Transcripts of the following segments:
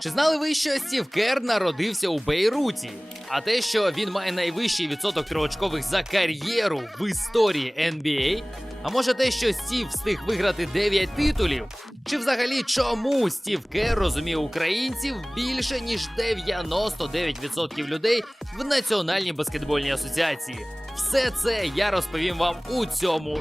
Чи знали ви, що Стів Кер народився у Бейруті? А те, що він має найвищий відсоток триочкових за кар'єру в історії NBA? А може те, що Стів встиг виграти 9 титулів? Чи взагалі чому Стів Кер розуміє українців більше ніж 99% людей в Національній баскетбольній асоціації? Все це я розповім вам у цьому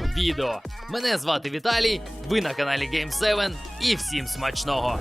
відео. Мене звати Віталій, ви на каналі Game 7 і всім смачного!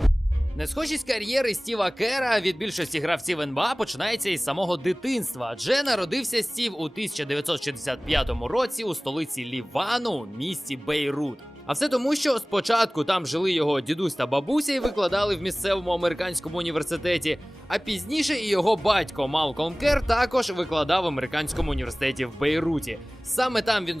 Несхожість кар'єри Стіва Кера від більшості гравців НБА починається із самого дитинства, адже народився Стів у 1965 році у столиці Лівану, місті Бейрут. А все тому, що спочатку там жили його дідусь та бабуся і викладали в місцевому американському університеті. А пізніше і його батько Малком Кер також викладав в американському університеті в Бейруті. Саме там він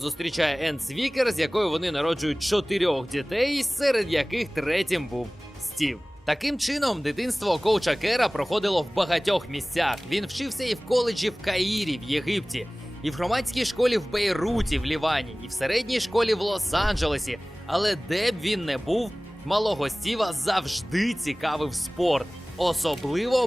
зустрічає Енн Свікер, з якою вони народжують чотирьох дітей, серед яких третім був Стів. Таким чином, дитинство коуча Кера проходило в багатьох місцях. Він вчився і в коледжі в Каїрі, в Єгипті, і в громадській школі в Бейруті, в Лівані, і в середній школі в Лос-Анджелесі. Але де б він не був, малого Стіва завжди цікавив спорт, особливо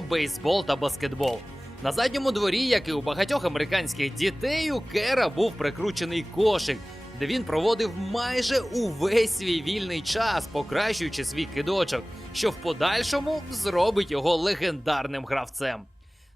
бейсбол та баскетбол. На задньому дворі, як і у багатьох американських дітей, у Кера був прикручений кошик, де він проводив майже увесь свій вільний час, покращуючи свій кидочок, що в подальшому зробить його легендарним гравцем.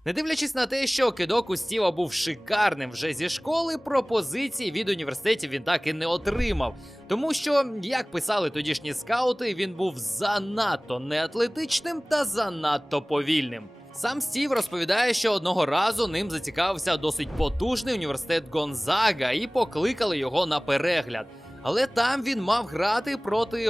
Не дивлячись на те, що кидок у Стіва був шикарним вже зі школи, пропозиції від університетів він так і не отримав. Тому що, як писали тодішні скаути, він був занадто неатлетичним та занадто повільним. Сам Стів розповідає, що одного разу ним зацікавився досить потужний університет Гонзага і покликали його на перегляд. Але там він мав грати проти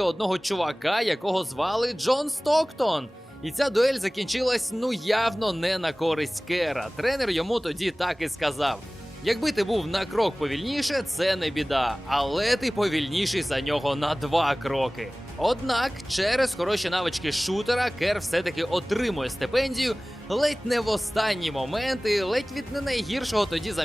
одного чувака, якого звали Джон Стоктон. І ця дуель закінчилась ну явно не на користь Кера. Тренер йому тоді так і сказав: якби ти був на крок повільніше, це не біда, але ти повільніший за нього на два кроки. Однак, через хороші навички шутера, Кер все-таки отримує стипендію ледь не в останні моменти, ледь від не найгіршого тоді за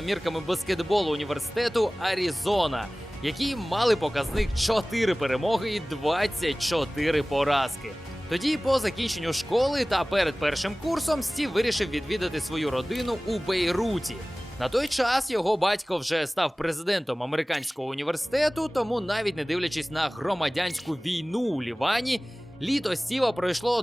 мірками баскетболу університету Аризона, які мали показник 4 перемоги і 24 поразки. Тоді, по закінченню школи та перед першим курсом, Стів вирішив відвідати свою родину у Бейруті. На той час його батько вже став президентом американського університету, тому навіть не дивлячись на громадянську війну у Лівані, літо Стіва пройшло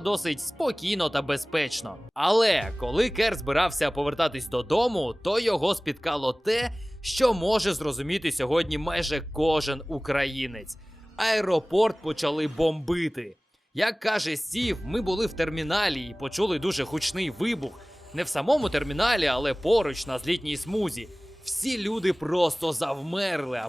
досить спокійно та безпечно. Але коли Кер збирався повертатись додому, то його спіткало те, що може зрозуміти сьогодні майже кожен українець. Аеропорт почали бомбити. Як каже Стів, ми були в терміналі і почули дуже гучний вибух. Не в самому терміналі, але поруч на злітній смузі. Всі люди просто завмерли, а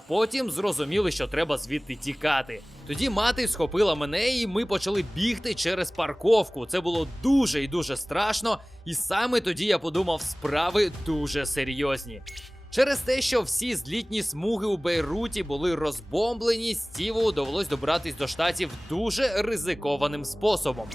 потім зрозуміли, що треба звідти тікати. Тоді мати схопила мене, і ми почали бігти через парковку. Це було дуже і дуже страшно, і саме тоді я подумав, справи дуже серйозні. Через те, що всі злітні смуги у Бейруті були розбомблені, Стіву довелось добратись до штатів дуже ризикованим способом.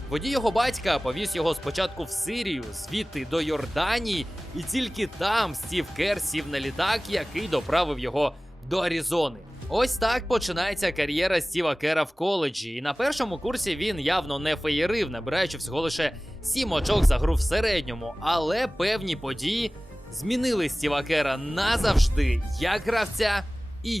Водій його батька повіз його спочатку в Сирію, звідти до Йорданії, і тільки там Стів Кер сів на літак, який доправив його до Аризони. Ось так починається кар'єра Стіва Кера в коледжі. І на першому курсі він явно не феєрив, набираючи всього лише 7 очок за гру в середньому. Але певні події змінили Стіва Кера назавжди як гравця і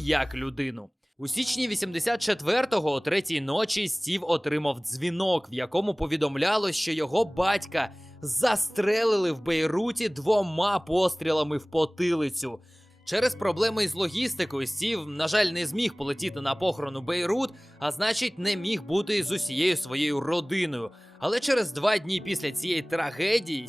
як людину. У січні 84-го о третій ночі Стів отримав дзвінок, в якому повідомлялось, що його батька застрелили в Бейруті двома пострілами в потилицю. Через проблеми із логістикою Стів, на жаль, не зміг полетіти на похорону Бейрут, а значить, не міг бути з усією своєю родиною. Але через два дні після цієї трагедії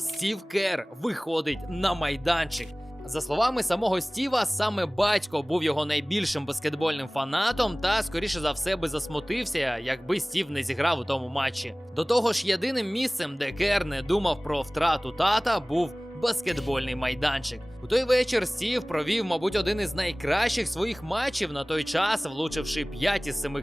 Стів Кер виходить на майданчик. За словами самого Стіва, саме батько був його найбільшим баскетбольним фанатом, та скоріше за все би засмутився, якби Стів не зіграв у тому матчі. До того ж, єдиним місцем, де Кер не думав про втрату тата, був баскетбольний майданчик. У той вечір Стів провів, мабуть, один із найкращих своїх матчів на той час, влучивши 5 із 7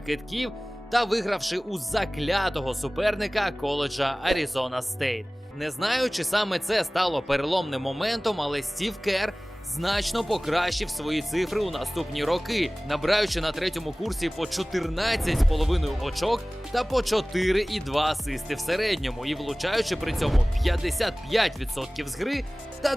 китків та вигравши у заклятого суперника коледжа Аризона Стейт. Не знаю, чи саме це стало переломним моментом, але Стів Кер значно покращив свої цифри у наступні роки, набираючи на третьому курсі по 14,5 очок та по 4,2 асисти в середньому, і влучаючи при цьому 55% з гри та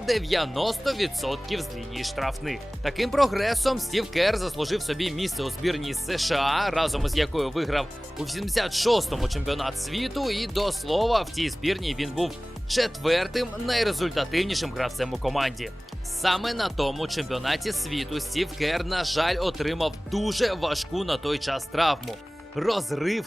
90% з лінії штрафних. Таким прогресом Стів Кер заслужив собі місце у збірній США, разом із якою виграв у 86-му чемпіонат світу. І до слова, в тій збірній він був четвертим найрезультативнішим гравцем у команді. Саме на тому чемпіонаті світу Стів Кер, на жаль, отримав дуже важку на той час травму розрив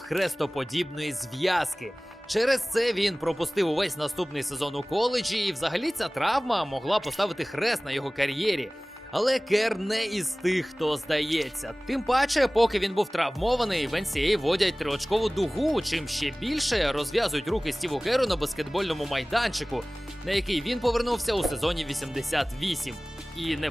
хрестоподібної зв'язки. Через це він пропустив увесь наступний сезон у коледжі, і взагалі ця травма могла поставити хрест на його кар'єрі. Але Кер не із тих, хто здається. Тим паче, поки він був травмований, в NCAA водять триочкову дугу, чим ще більше розв'язують руки Стіву Керу на баскетбольному майданчику, на який він повернувся у сезоні 88. І не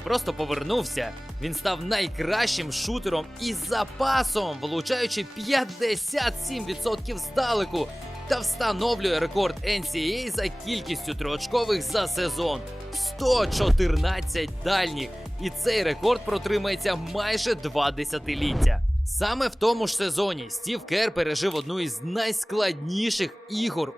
просто повернувся, він став найкращим шутером із запасом, влучаючи 57% здалеку, та встановлює рекорд NCAA за кількістю триочкових за сезон 114 дальніх. І цей рекорд протримається майже два десятиліття. Саме в тому ж сезоні Стів Кер пережив одну із найскладніших ігор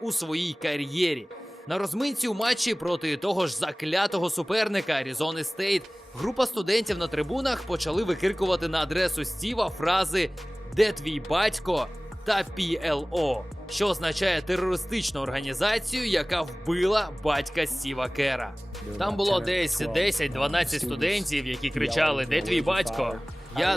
у своїй кар'єрі. На розминці у матчі проти того ж заклятого суперника Аризони Стейт група студентів на трибунах почали викрикувати на адресу Стіва фрази Де твій батько та PLO, що означає терористичну організацію, яка вбила батька Стіва Кера. Там було десь 10-12 студентів, які кричали Де твій батько? Я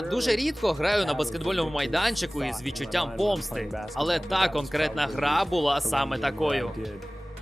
дуже рідко граю на баскетбольному майданчику із відчуттям помсти, але та конкретна гра була саме такою.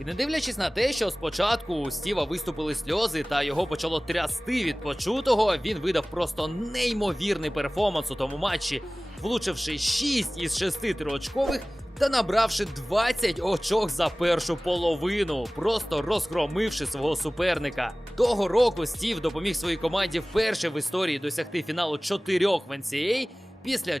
І не дивлячись на те, що спочатку у Стіва виступили сльози та його почало трясти від почутого, він видав просто неймовірний перформанс у тому матчі, влучивши 6 із 6 триочкових та набравши 20 очок за першу половину, просто розгромивши свого суперника. Того року Стів допоміг своїй команді вперше в історії досягти фіналу чотирьох в NCAA, після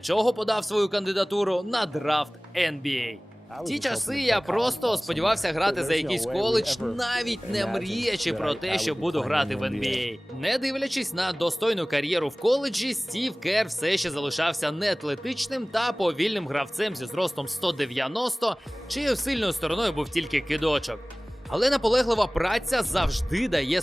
чого подав свою кандидатуру на драфт NBA. В ті часи я просто сподівався грати за якийсь коледж, навіть не мріячи про те, що буду грати в NBA. Не дивлячись на достойну кар'єру в коледжі, Стів Кер все ще залишався неатлетичним та повільним гравцем зі зростом 190, чиєю сильною стороною був тільки кидочок. Але наполеглива праця завжди дає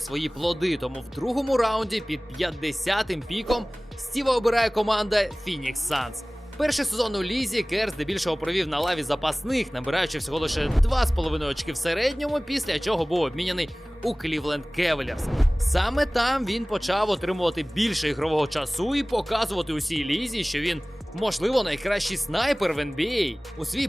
свої плоди. Тому в другому раунді під 50-м піком Стіва обирає команда Phoenix Suns. Перший сезон у Лізі Кер здебільшого провів на лаві запасних, набираючи всього лише 2,5 очки в середньому, після чого був обміняний у Клівленд Кевелерс. Саме там він почав отримувати більше ігрового часу і показувати усій лізі, що він. Можливо, найкращий снайпер в NBA. У свій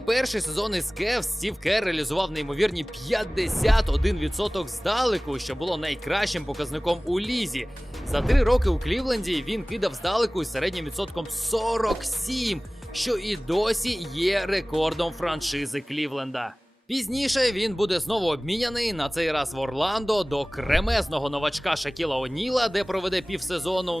перший сезон із Кев Стів Кер реалізував неймовірні 51% здалеку, що було найкращим показником у лізі. За три роки у Клівленді він кидав здалеку із середнім відсотком 47, що і досі є рекордом франшизи Клівленда. Пізніше він буде знову обміняний на цей раз в Орландо до кремезного новачка Шакіла Оніла, де проведе півсезону.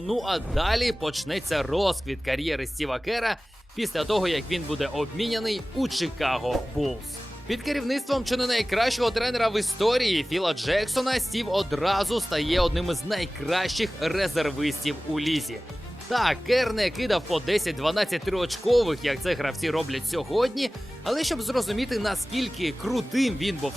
Ну а далі почнеться розквіт кар'єри Стіва Кера після того, як він буде обміняний у Чикаго Булс. Під керівництвом чи не найкращого тренера в історії Філа Джексона Стів одразу стає одним із найкращих резервистів у лізі. Так, Кер не кидав по 10-12 триочкових, як це гравці роблять сьогодні. Але щоб зрозуміти наскільки крутим він був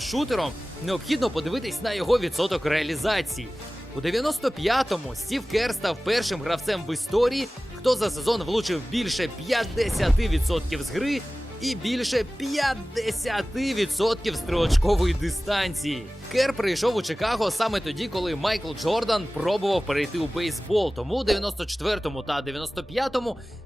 шутером, необхідно подивитись на його відсоток реалізації. У 95-му Стів Кер став першим гравцем в історії, хто за сезон влучив більше 50% з гри і більше 50% з триочкової дистанції. Кер прийшов у Чикаго саме тоді, коли Майкл Джордан пробував перейти у бейсбол. Тому у 94-му та 95-му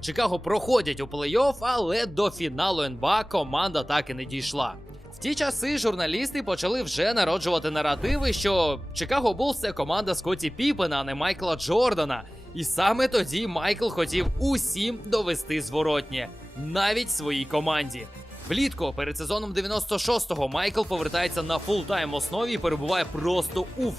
Чикаго проходять у плей-офф, але до фіналу НБА команда так і не дійшла. В ті часи журналісти почали вже народжувати наративи, що Чикаго Булс це команда Скотті Піпена, а не Майкла Джордана. І саме тоді Майкл хотів усім довести зворотнє, навіть своїй команді. Влітку перед сезоном 96-го Майкл повертається на фултайм основі і перебуває просто у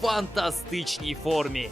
фантастичній формі.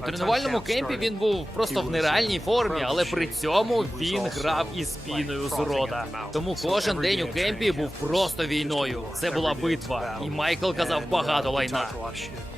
У тренувальному кемпі він був просто в нереальній формі, але при цьому він грав із піною з рота. Тому кожен день у кемпі був просто війною. Це була битва, і Майкл казав багато лайна.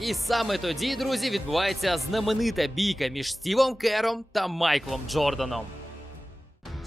І саме тоді, друзі, відбувається знаменита бійка між Стівом Кером та Майклом Джорданом.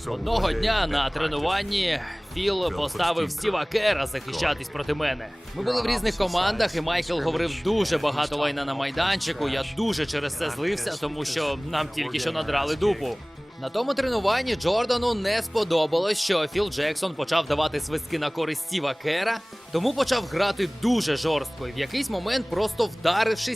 Одного дня на тренуванні Філ поставив Стіва Кера захищатись проти мене. Ми були в різних командах, і Майкл говорив дуже багато лайна на майданчику. Я дуже через це злився, тому що нам тільки що надрали дупу. На тому тренуванні Джордану не сподобалось, що Філ Джексон почав давати свистки на користь Стіва Кера, тому почав грати дуже жорстко і в якийсь момент просто вдаривши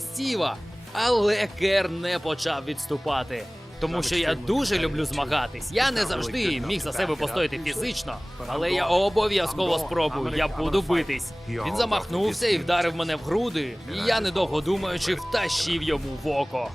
Стіва. Але Кер не почав відступати. Тому що я дуже люблю змагатись. Я не завжди міг за себе постояти фізично, але я обов'язково спробую. Я буду битись. Він замахнувся і вдарив мене в груди, і я, недовго думаючи, втащив йому в око.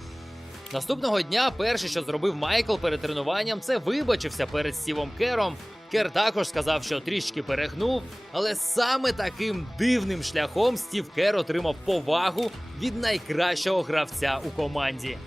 Наступного дня перше, що зробив Майкл перед тренуванням, це вибачився перед Стівом Кером. Кер також сказав, що трішки перегнув, але саме таким дивним шляхом Стів Кер отримав повагу від найкращого гравця у команді.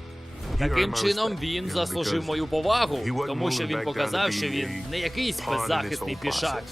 Таким чином він заслужив мою повагу, тому що він показав, що він не якийсь беззахисний пішак.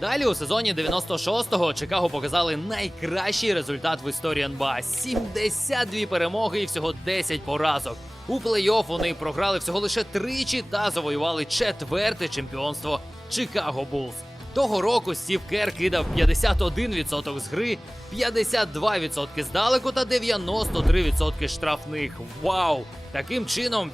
Далі у сезоні 96-го Чикаго показали найкращий результат в історії НБА – 72 перемоги і всього 10 поразок. У плей-офф вони програли всього лише тричі та завоювали четверте чемпіонство Чикаго Булls. Того року Стів Кер кидав 51% з гри, 52% здалеку та 93% штрафних. Вау! Таким чином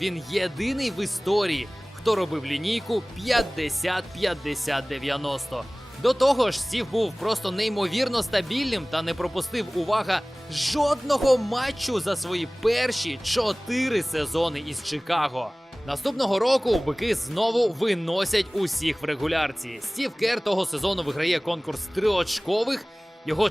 він єдиний в історії, хто робив лінійку 50-50-90. До того ж, Стів був просто неймовірно стабільним та не пропустив увага жодного матчу за свої перші чотири сезони із Чикаго. Наступного року бики знову виносять усіх в регулярці. Стів Кер того сезону виграє конкурс триочкових. Його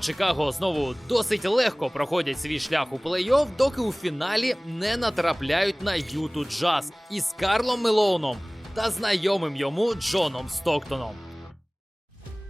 Чикаго знову досить легко проходять свій шлях у плей-офф, доки у фіналі не натрапляють на Юту Джаз із Карлом Мелоуном та знайомим йому Джоном Стоктоном.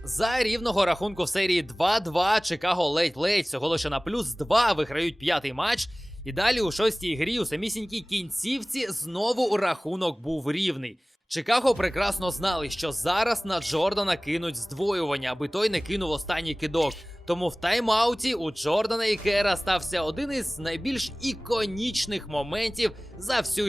За рівного рахунку в серії 2-2 Чикаго ледь-ледь всього лише на плюс 2 виграють п'ятий матч. І далі у шостій грі у самісінькій кінцівці знову рахунок був рівний. Чикаго прекрасно знали, що зараз на Джордана кинуть здвоювання, аби той не кинув останній кидок. Тому в тайм-ауті у Джордана і Кера стався один із найбільш іконічних моментів за всю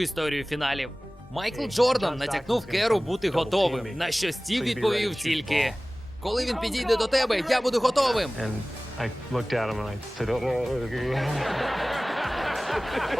історію фіналів. Майкл Джордан натякнув Керу бути готовим, на що Стів відповів тільки: коли він підійде до тебе, я буду готовим. Oh,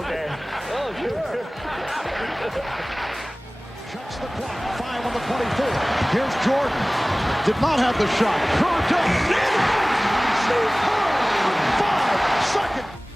okay. Cuts the clock. Five on the 24. Here's Jordan. Did not have the shot. Curved up.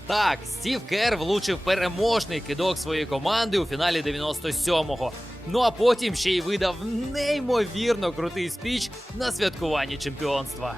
Так, Стів Кер влучив переможний кидок своєї команди у фіналі 97-го. Ну а потім ще й видав неймовірно крутий спіч на святкуванні чемпіонства.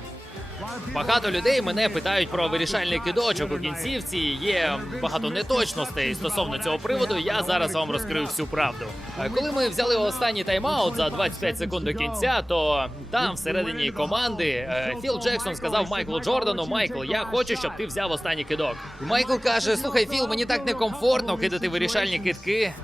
Багато людей мене питають про вирішальний кидочок у кінцівці. Є багато неточностей стосовно цього приводу. Я зараз вам розкрию всю правду. Е, Коли ми взяли останній тайм-аут за 25 секунд до кінця, то там всередині команди е, Філ Джексон сказав Майклу Джордану: Майкл, я хочу, щоб ти взяв останній кидок. Майкл каже: Слухай, Філ, мені так некомфортно кидати вирішальні кидки.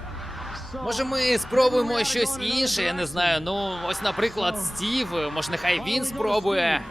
Може, ми спробуємо щось інше, я не знаю. Ну, ось, наприклад, Стів, може, нехай він спробує.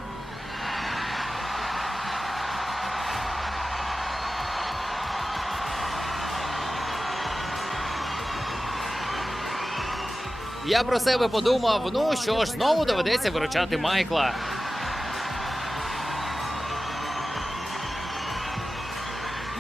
Я про себе подумав: ну що ж, знову доведеться виручати Майкла.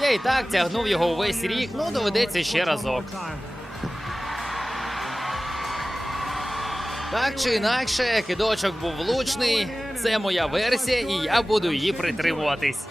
Я і так тягнув його увесь рік, ну доведеться ще разок. Так чи інакше, кидочок був влучний. Це моя версія, і я буду її притримуватись.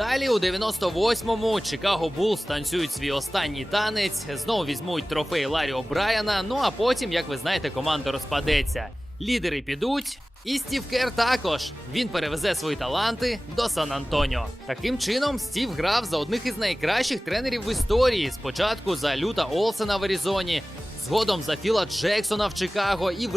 Далі у 98-му Чикаго Булls танцюють свій останній танець, знову візьмуть трофей Ларі О'Брайана. Ну а потім, як ви знаєте, команда розпадеться. Лідери підуть. І Стів Кер також він перевезе свої таланти до Сан Антоніо. Таким чином, Стів грав за одних із найкращих тренерів в історії. Спочатку за Люта Олсена в Аризоні, Згодом за Філа Джексона в Чикаго і в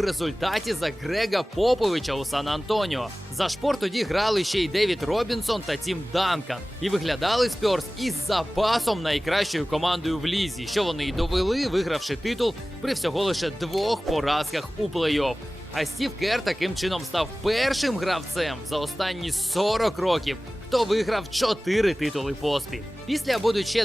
результаті за Грега Поповича у Сан Антоніо. За шпор тоді грали ще й Девід Робінсон та Тім Данкан. І виглядали Спьорс із запасом найкращою командою в лізі, що вони й довели, вигравши титул при всього лише двох поразках у плей-офф. А Стів Кер таким чином став першим гравцем за останні 40 років, хто виграв 4 титули поспіль. Після будуть ще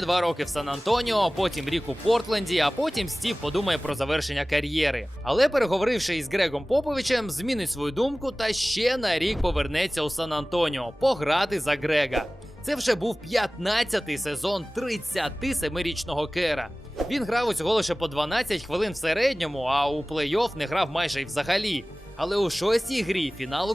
2 роки в Сан-Антоніо, потім рік у Портленді, а потім Стів подумає про завершення кар'єри. Але переговоривши із Грегом Поповичем, змінить свою думку та ще на рік повернеться у Сан-Антоніо пограти за Грега. Це вже був 15-й сезон 37-річного Кера. Він грав усього лише по 12 хвилин в середньому, а у плей-офф не грав майже й взагалі. Але у шостій грі фіналу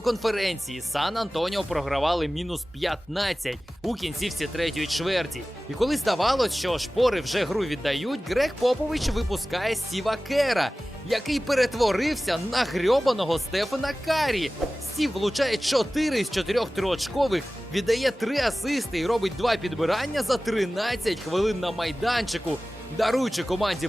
конференції Сан Антоніо програвали мінус 15 у кінцівці третьої чверті. І коли здавалось, що шпори вже гру віддають, Грег Попович випускає Стіва Кера, який перетворився на грьобаного Стефана Карі. Стів влучає 4 з 4 триочкових, віддає 3 асисти і робить 2 підбирання за 13 хвилин на майданчику даруючи команді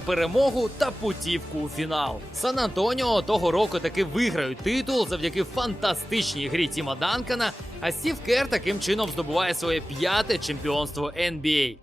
перемогу та путівку у фінал. Сан Антоніо того року таки виграють титул завдяки фантастичній грі Тіма Данкана. А Стів Кер таким чином здобуває своє п'яте чемпіонство NBA.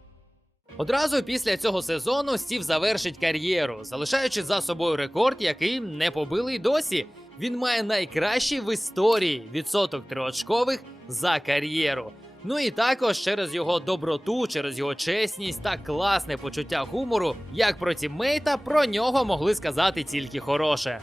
Одразу після цього сезону Стів завершить кар'єру, залишаючи за собою рекорд, який не побили й досі. Він має найкращий в історії відсоток триочкових за кар'єру. Ну і також через його доброту, через його чесність та класне почуття гумору, як про тіммейта, про нього могли сказати тільки хороше.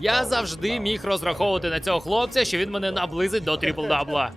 Я завжди міг розраховувати на цього хлопця, що він мене наблизить до трипл-дабла.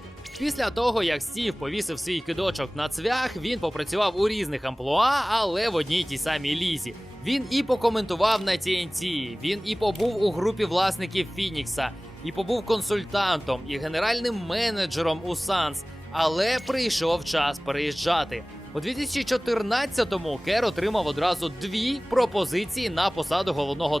Після того, як Стів повісив свій кидочок на цвях, він попрацював у різних амплуа, але в одній тій самій лізі. Він і покоментував на TNT, він і побув у групі власників Фінікса, і побув консультантом, і генеральним менеджером у Санс. Але прийшов час переїжджати. У 2014-му Кер отримав одразу дві пропозиції на посаду головного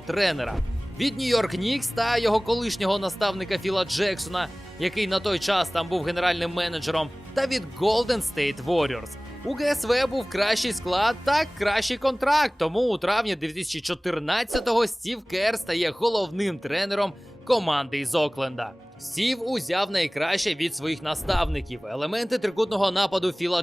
тренера від Нью-Йорк Нікс та його колишнього наставника Філа Джексона, який на той час там був генеральним менеджером, та від Golden State Warriors. У ГСВ був кращий склад та кращий контракт. Тому у травні 2014-го Стів Кер стає головним тренером команди із Окленда. Стів узяв найкраще від своїх наставників: елементи трикутного нападу Філа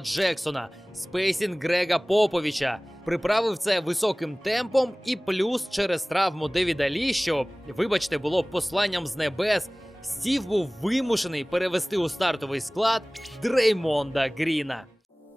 Джексона, спейсінг Грега Поповича, приправив це високим темпом і плюс через травму Девіда Лі, що, вибачте, було посланням з небес. Стів був вимушений перевести у стартовий склад Дреймонда Гріна.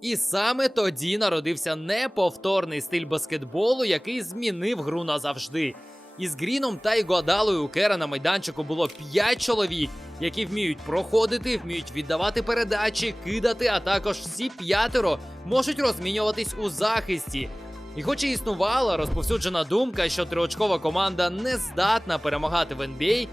І саме тоді народився неповторний стиль баскетболу, який змінив гру назавжди. Із Гріном та Ігуадалою у Кера на майданчику було 5 чоловік, які вміють проходити, вміють віддавати передачі, кидати, а також всі п'ятеро можуть розмінюватись у захисті. І хоч і існувала розповсюджена думка, що триочкова команда не здатна перемагати в NBA,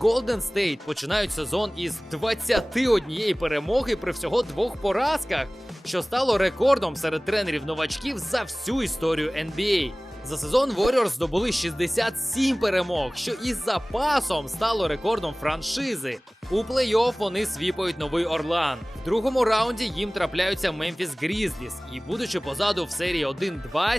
Golden State починають сезон із 21 перемоги при всього двох поразках, що стало рекордом серед тренерів новачків за всю історію NBA. За сезон Warriors здобули 67 перемог, що із запасом стало рекордом франшизи. У плей-офф вони свіпають новий Орлан. В другому раунді їм трапляються Мемфіс Грізліс. І будучи позаду в серії 1-2,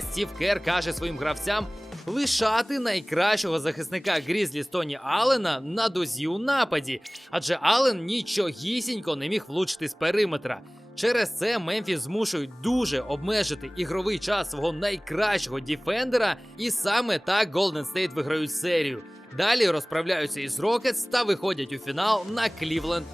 Стів Кер каже своїм гравцям лишати найкращого захисника Грізліс Тоні Аллена на дозі у нападі, адже Аллен нічогісінько не міг влучити з периметра. Через це Мемфіс змушують дуже обмежити ігровий час свого найкращого діфендера, і саме так Golden State виграють серію. Далі розправляються із Рокетс та виходять у фінал на Клівленд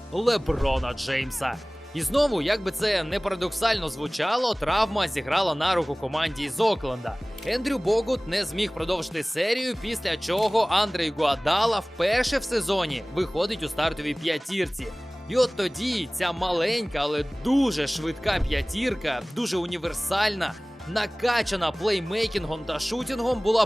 Леброна Джеймса. І знову, як би це не парадоксально звучало, травма зіграла на руку команді із Окленда. Ендрю Богут не зміг продовжити серію, після чого Андрей Гуадала вперше в сезоні виходить у стартовій п'ятірці. І от тоді ця маленька, але дуже швидка п'ятірка, дуже універсальна, накачана плеймейкінгом та шутінгом, була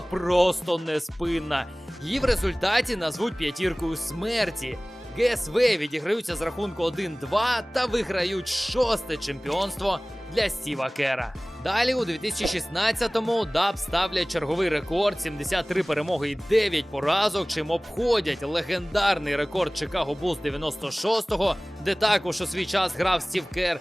просто неспинна. Її в результаті назвуть п'ятіркою смерті. ГСВ відіграються з рахунку 1-2 та виграють шосте чемпіонство для Стіва Кера. Далі у 2016-му Даб ставлять черговий рекорд 73 перемоги і 9 поразок, чим обходять легендарний рекорд Чикаго Булls 96-го, де також у свій час грав Стів Кер.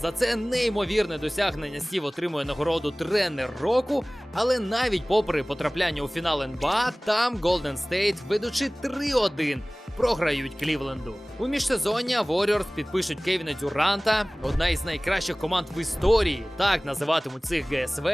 За це неймовірне досягнення Стів отримує нагороду тренер року. Але навіть попри потрапляння у фінал НБА, там Golden State, ведучи 3-1, програють Клівленду. У міжсезоння Warriors підпишуть Кевіна Дюранта, одна із найкращих команд в історії, так називатимуть цих ГСВ.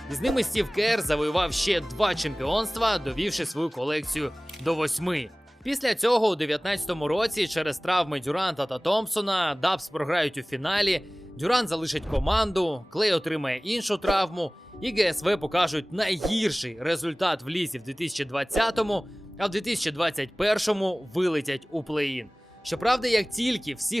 З ними Стів Кер завоював ще два чемпіонства, довівши свою колекцію до восьми. Після цього у 19-му році через травми Дюранта та Томпсона Дабс програють у фіналі. Дюрант залишить команду, Клей отримає іншу травму, і ГСВ покажуть найгірший результат в лізі в 2020-му, а в 2021-му вилетять у плей-ін. Щоправда, як тільки всі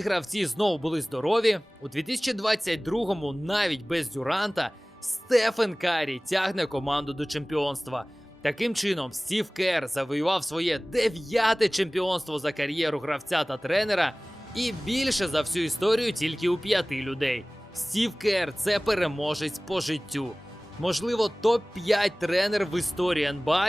гравці знову були здорові, у 2022-му навіть без Дюранта Стефен Карі тягне команду до чемпіонства. Таким чином, Стів Кер завоював своє дев'яте чемпіонство за кар'єру гравця та тренера, і більше за всю історію тільки у п'яти людей. Стів Кер це переможець по життю. Можливо, топ-5 тренер в історії НБА,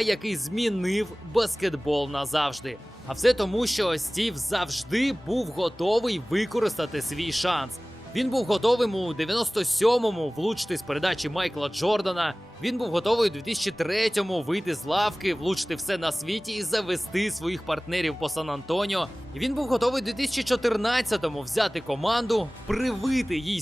який змінив баскетбол назавжди. А все тому, що Стів завжди був готовий використати свій шанс. Він був готовим у 97-му влучити з передачі Майкла Джордана. Він був готовий у 2003-му вийти з лавки, влучити все на світі і завести своїх партнерів по Сан Антоніо. І він був готовий у 2014-му взяти команду, привити їй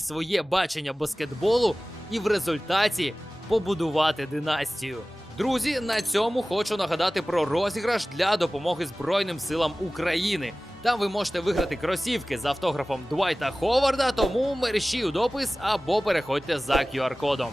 своє бачення баскетболу і в результаті побудувати династію. Друзі, на цьому хочу нагадати про розіграш для допомоги Збройним силам України. Там ви можете виграти кросівки з автографом Дуайта Ховарда, тому мерщій у допис або переходьте за QR-кодом.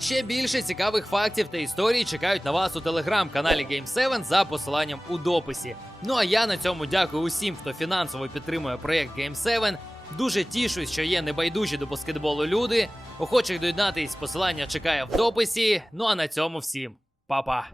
Ще більше цікавих фактів та історій чекають на вас у телеграм-каналі Game7 за посиланням у дописі. Ну а я на цьому дякую усім, хто фінансово підтримує проєкт Game7. Дуже тішусь, що є небайдужі до баскетболу люди. Охочих доєднатись посилання чекає в дописі. Ну а на цьому всім па-па.